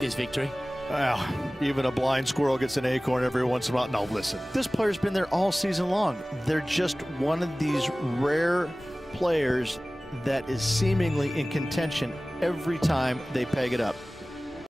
his victory. Well, even a blind squirrel gets an acorn every once in a while. No, listen. This player's been there all season long. They're just one of these rare players that is seemingly in contention every time they peg it up.